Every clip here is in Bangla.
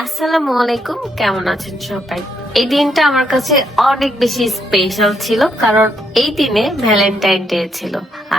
আসসালামু আলাইকুম, কেমন আছেন সবাই? এই দিনটা আমার কাছে অনেক বেশি স্পেশাল ছিল, কারণ এই দিনে ভ্যালেন্টাইন ডে ছিল।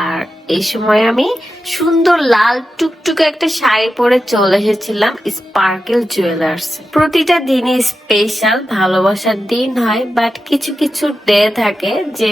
আর এই সময় আমি সুন্দর লাল টুকটুকে একটা শাড়ি পরে চলে এসেছিলাম স্পার্কেল জুয়েলার্স প্রতিটা দিনই স্পেশাল ভালোবাসার দিন হয় বাট কিছু কিছু ডে থাকে যে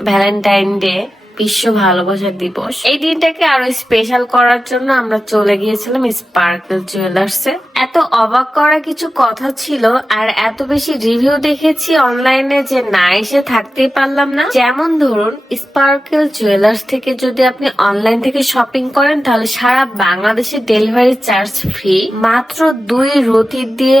ভ্যালেন্টাইন ডে বিশ্ব ভালোবাসা দিবস। এই দিনটাকে আরও স্পেশাল করার জন্য আমরা চলে গিয়েছিলাম স্পার্কেল জুয়েলার্সে এত অবাক করা কিছু কথা ছিল আর এত বেশি রিভিউ দেখেছি অনলাইনে যে না এসে থাকতেই পারলাম না। যেমন ধরুন স্পার্কেল জুয়েলার্স থেকে যদি আপনি অনলাইন থেকে শপিং করেন, তাহলে সারা বাংলাদেশে ডেলিভারি চার্জ ফ্রি মাত্র দুই রতি দিয়ে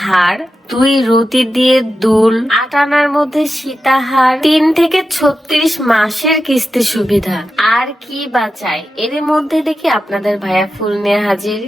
হার দুই রুটি দিয়ে দুল আট আনার মধ্যে সীতাহার তিন থেকে ছত্রিশ মাসের কিস্তি সুবিধা। আর কি বা চাই? এর মধ্যে দেখি আপনাদের ভাইয়া ফুল নিয়ে হাজির।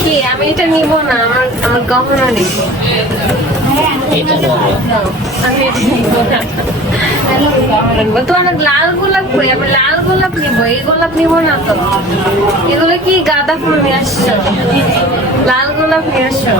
কি আমি এটা নিব না? আমার আমার গহনা নিব। লাল গোলাপ কই আমি লাল গোলাপ নিব। এই গোলাপ নিব না তো? এগুলো কি গাঁদা ফুল নিয়ে আসছো? লাল গোলাপ নিয়ে আসছো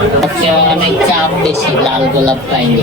বেশি, লাল গোলাপ পাইনি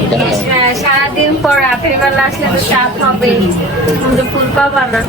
হ্যাঁ সারাদিন পর রাতের বেলা আসলে তো চাপ হবে ফুল পাবা না।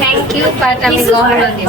থ্যাংক ইউ বাট আমি গহনা নিব।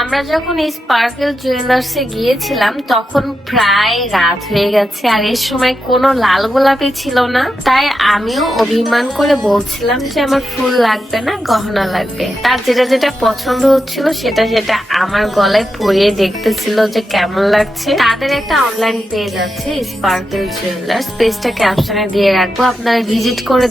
আমরা যখন এই স্পার্কেল জুয়েলার্সে গিয়েছিলাম তখন প্রায় রাত হয়ে গেছে আর এর সময় কোনো লাল গোলাপই ছিল না। তাই আমিও অভিমান করে বলছিলাম যে আমার ফুল লাগবে না গহনা লাগবে। তার যেটা যেটা পছন্দ হচ্ছিল সেটা সেটা আমার গলায় পরিয়ে দেখতেছিল যে কেমন লাগছে। তাদের একটা অনলাইন পেজ আছে স্পার্কেল জুয়েলার্স পেজটা ক্যাপশনে দিয়ে রাখব। আপনারা ভিজিট করে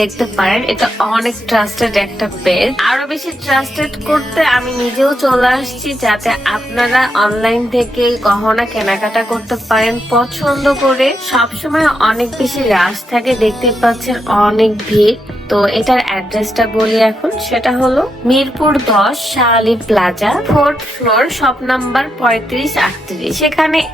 দেখতে পারেন। এটা অনেক ট্রাস্টেড একটা পেজ আরও বেশি ট্রাস্টেড করতে আমি নিজেও চলে আসছি যাতে আপনারা অনলাইন থেকে গহনা কেনাকাটা করতে পারেন। পছন্দ করে সবসময় অনেক বেশি রাশ থাকে, দেখতে পাচ্ছেন অনেক ভিড়। তো এটার অ্যাড্রেসটা বলি এখন। সেটা হলো মিরপুর দশ Shahali plaza, fourth floor, shop number পঁয়ত্রিশ আটত্রিশ। সেখানে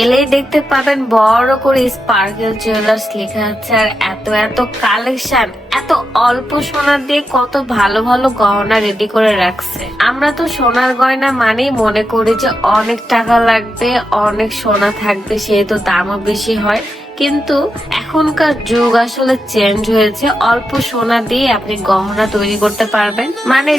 এলেই দেখতে পাবেন বড় করে স্পার্কেল জুয়েলার্স লেখা আছে আর এত এত কালেকশন, এত অল্প সোনা দিয়ে কত ভালো ভালো গহনা রেডি করে রাখছে। আমরা তো সোনার গয়না মানেই মনে করি যে অনেক টাকা লাগবে, অনেক সোনা থাকবে, সেহেতু দামও বেশি হয়। কিন্তু এখনকার যুগ আসলে চেঞ্জ হয়েছে। অল্প সোনা দিয়ে আপনি গহনা তৈরি করতে পারবেন। মানে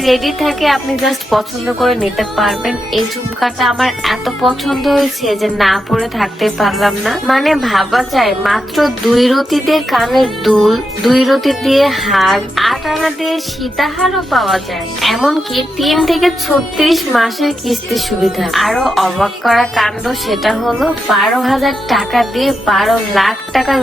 রেডি থাকে, আপনি জাস্ট পছন্দ করে নিতে পারবেন। এই ঝুমকাটা আমার এত পছন্দ হয়েছে যে না পরে থাকতে পারলাম না। মানে ভাবা যায়, মাত্র দুই রতি দিয়ে কানের দুল, দুই রতি দিয়ে হার, আট আনা দিয়ে সীতাহারও পাওয়া যায়। এমনকি তিন থেকে ছত্রিশ মাসের কিস্তি সুবিধা। আরও অবাক করা কাণ্ড সেটা হলো, বারো হাজার টাকা দিয়ে বারো লাখ টাকার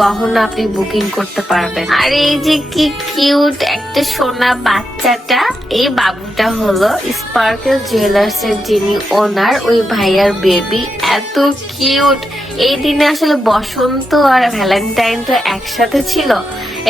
গহনা আপনি বুকিং করতে পারবেন। আর এই যে কি কিউট একটা সোনা বাচ্চাটা, এই বাবুটা হলো স্পার্কেল জুয়েলার্স এর যিনি ওনার ওই ভাইয়ার বেবি এত কিউট এই দিনে আসলে বসন্ত আর ভ্যালেন্টাইন তো একসাথে ছিল।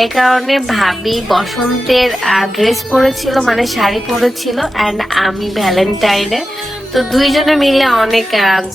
এ কারণে ভাবি বসন্তের ড্রেস পরেছিল মানে শাড়ি পরেছিল অ্যান্ড আমি ভ্যালেন্টাইনে তো দুইজনে মিলে অনেক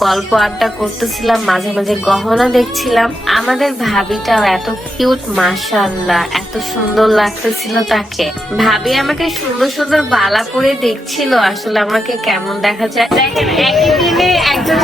গল্প আড্ডা করতেছিলাম, মাঝে মাঝে গহনা দেখছিলাম। আমাদের ভাবিটাও এত কিউট মাশাল্লাহ এত সুন্দর লাগতেছিল তাকে। ভাবি আমাকে সুন্দর সুন্দর বালা পরে দেখছিল, আসলে আমাকে কেমন দেখা যায়। দেখেন, একই দিনে একজন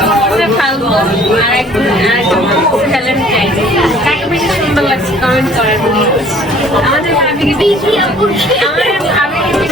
আর একজন হচ্ছে বেশি সুন্দর লাগছে কমেন্ট আমাদের ভাবিকে আমাদের ভাবিকে।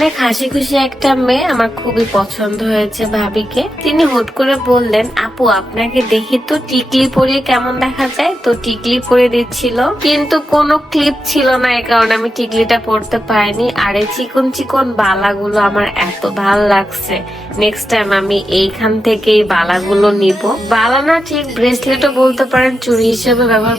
অনেক হাসি খুশি একটা মেয়ে আমার খুবই পছন্দ হয়েছে ভাবিকে। তিনি হুট করে বললেন, আপু, আপনাকে দেখি তো টিকলি পরিয়ে কেমন দেখা যায়? তো টিকলি পরে দিচ্ছিল। কিন্তু কোনো ক্লিপ ছিল না এই কারণে আমি টিকলিটা পরতে পারিনি। আর এই চিকন চিকন বালাগুলো আমার এত ভালো লাগছে। নেক্সট টাইম আমি এইখান থেকে এই বালাগুলো নিব। বালা না ঠিক ব্রেসলেটও বলতে পারেন, চুড়ি হিসেবে ব্যবহার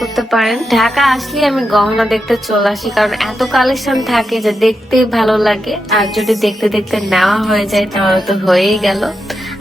করতে পারেন। ঢাকা আসলে আমি গহনা দেখতে চলে আসি, কারণ এত কালেকশন থাকে যে দেখতেই ভালো লাগে। আর যদি দেখতে দেখতে নেওয়া হয়ে যায়, তাহলে তো হয়েই গেল।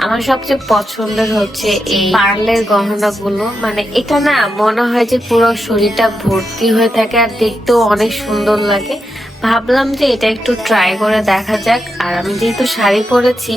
আমার সবচেয়ে পছন্দের হচ্ছে এই পার্লের গহনা গুলো মানে এটা না, মনে হয় যে পুরো শরীরটা ভর্তি হয়ে থাকে আর দেখতেও অনেক সুন্দর লাগে। ভাবলাম যে এটা একটু ট্রাই করে দেখা যাক। আর আমি যেহেতু শাড়ি পরেছি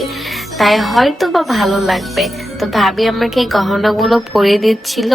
তাই হয়তো বা ভালো লাগবে। তো ভাবি আমাকে গহনাগুলো পরিয়ে দিচ্ছিল।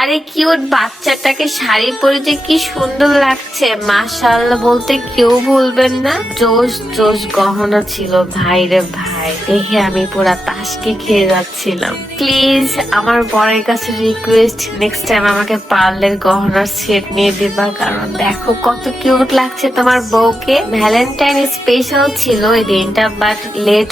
আর এই কিউট বাচ্চাটাকে শাড়ি পরে যে কি সুন্দর লাগছে। মাশাআল্লাহ বলতে কেউ ভুলবেন না। জোশ জোশ গহনা ছিল। ভাই রে ভাই, দেখে আমি পুরা তাসকে খেয়ে যাচ্ছিলাম। প্লিজ, আমার বরের কাছে রিকোয়েস্ট নেক্সট টাইম আমাকে পার্লের গহনার সেট নিয়ে দিবা। কারণ দেখো কত কিউট লাগছে তোমার বউকে। ভ্যালেন্টাইন স্পেশাল ছিল এই দিনটা বাট লেট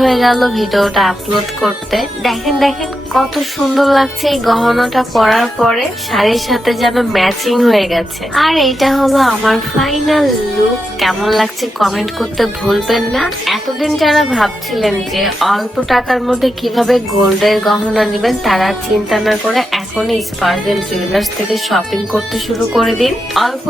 হয়ে গেল ভিডিওটা আপলোড করতে। দেখেন দেখেন কত সুন্দর লাগছে এই গহনাটা পরার পরে শাড়ির সাথে যেন ম্যাচিং হয়ে গেছে। আর এটা হলো আমার ফাইনাল লুক। কেমন লাগছে কমেন্ট করতে ভুলবেন না। এতদিন যারা ভাবছিলেন যে অল্প টাকার মধ্যে কীভাবে গোল্ডের গহনা নেবেন, তারা চিন্তা না করে এখনই স্পার্কেল জুয়েলার্স থেকে শপিং করতে শুরু করে দিন। অল্প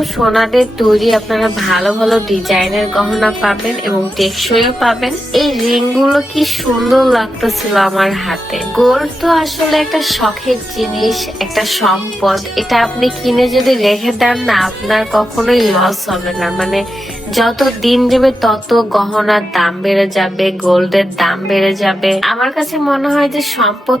সোনাদের তৈরি আপনারা ভালো ভালো ডিজাইনের গহনা পাবেন এবং টেকসইও পাবেন। এই রিংগুলো কি সুন্দর লাগতেছিল আমার হাতে। গোল্ড আসলে একটা শখের জিনিস, একটা সম্পদ, এটা আপনি কিনে যদি রেখে দেন না, আপনার কখনোই লস হবে না। মানে যত দিন যাবে, তত গহনার দাম বেড়ে যাবে, গোল্ডের দাম বেড়ে যাবে। আমার কাছে মনে হয় যে সম্পদ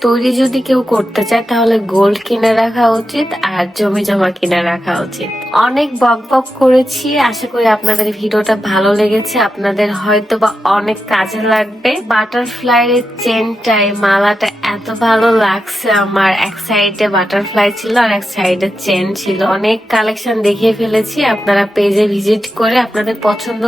তৈরি যদি কেউ করতে চায়, তাহলে গোল্ড কিনে রাখা উচিত আর জমি জমা কিনে রাখা উচিত। অনেক বক বক করেছি, আশা করি আপনাদের ভিডিওটা ভালো লেগেছে। আপনাদের হয়তো বা অনেক কাজে লাগবে। বাটারফ্লাই এর চেনটাই মালাটা এত ভালো লাগছে আমার। এক সাইডে বাটারফ্লাই ছিল আর এক সাইডে চেন ছিল। অনেক কালেকশন দেখিয়ে ফেলেছি। আপনারা পেজে ভিজিট করে আপনাদের পছন্দ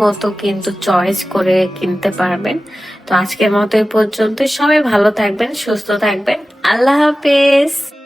মতো কিন্তু চয়েস করে কিনতে পারবেন। তো আজকের মতো এই পর্যন্ত সবাই ভালো থাকবেন, সুস্থ থাকবেন। আল্লাহ হাফেজ।